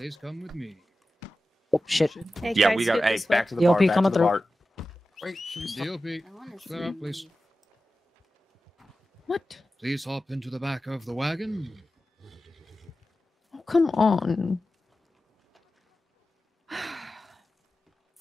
please come with me. Oh shit. Hey, Yeah, guys, we got. Hey, way. back to the DLP bar. Back to coming the through. bar. Wait, should we stop? DOP, I want clear out, please. What? Please hop into the back of the wagon. Oh, come on.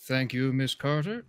Thank you, Miss Carter.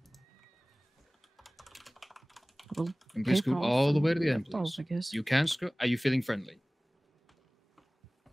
Well, And please okay, scoot all the way to the end, please. I guess. You can scoot. Are you feeling friendly?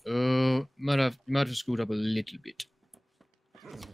Uh, Might have you might have scoot up a little bit.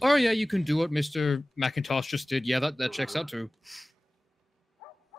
Oh yeah, you can do what Mr. McIntosh just did. Yeah, that, that checks out too.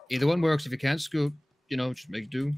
Either one works. If you can't scoot, you know, just make do.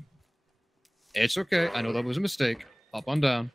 It's okay. I know that was a mistake. Hop on down.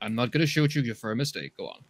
I'm not gonna shoot you for a mistake. Go on.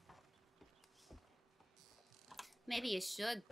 Maybe you should.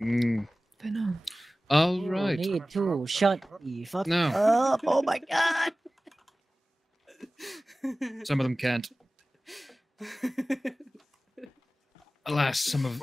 Mm. I know. All You right. need to shut the fuck Now. up. Oh my god. Some of them can't. Alas, some of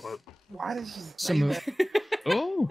Why did you say some of that? oh,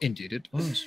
indeed it was.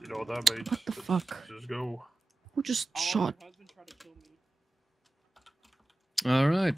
You know what that means? What the fuck? Just go. Who just shot? All right.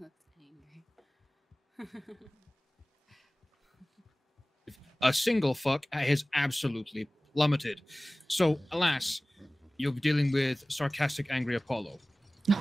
Looks angry. A single fuck has absolutely plummeted. So, alas, you're dealing with sarcastic, angry Apollo.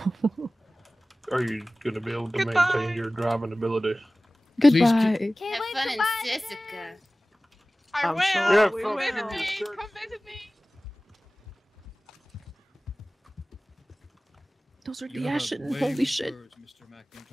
Are you gonna be able to Goodbye. maintain your driving ability? Goodbye. Have Can't wait fun to in buy Sisika. I I'm will. sure Yeah, Come fuck visit me. Sure. Come visit me. Those are You the Ashen. Holy shit. words,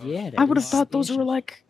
Yeah, I would have thought those were like,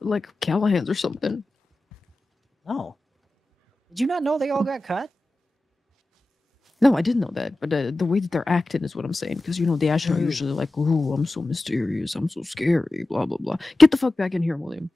like Callahan's or something. No. Did you not know they all got cut? No, I didn't know that, but uh, the way that they're acting is what I'm saying. Because you know the Ashen are Mm. usually like, "Ooh, I'm so mysterious, I'm so scary," blah blah blah. Get the fuck back in here, William.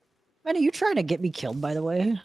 Man, are you trying to get me killed, by the way?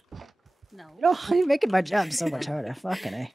No. You know, you're making my job so much harder. Fucking A.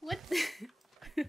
What? The...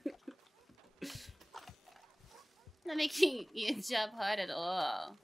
Not making your job hard at all.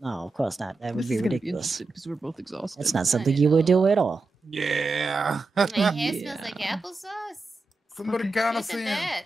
No, of course not. That would This be ridiculous. because we're both exhausted. That's not Not something at you would do at all. Yeah. My hair smells like applesauce. Somebody Okay. count Who us in. that?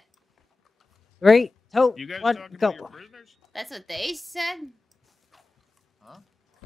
Three, two, You guys one, go. about? That's what they said.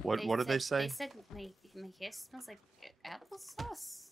What What did they say? They said my, my hair smells like applesauce.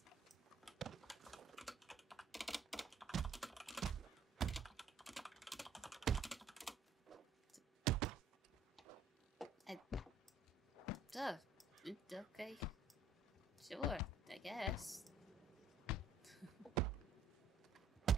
I, duh. Okay. Sure, I guess.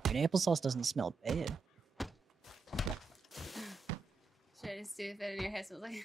I mean, applesauce doesn't smell bad. Try to see if it in your hair smells like.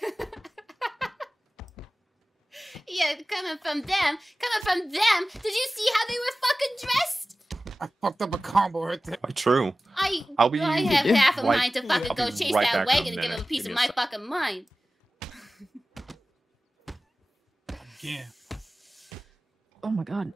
yeah, coming from them, coming from them. Did you see how they were fucking dressed? I fucked up a combo right there. Oh, true. I I'll be I have Yeah. half a right- mind to fucking I'll go chase right that back in a wagon and give him a piece Give of my sec. fucking mind. Yeah. Oh my god.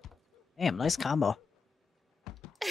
Damn, nice combo.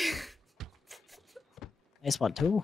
Nice one too.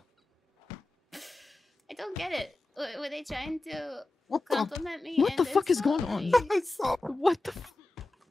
I don't get it. W- Were they trying to What the? compliment me? What the fuck is going on? I saw. What the? F-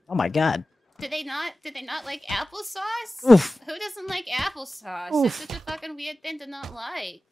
Oh my god. Did they not? Did they not like applesauce? Oof. Who doesn't like applesauce? Oof. That's such a fucking weird thing to not like.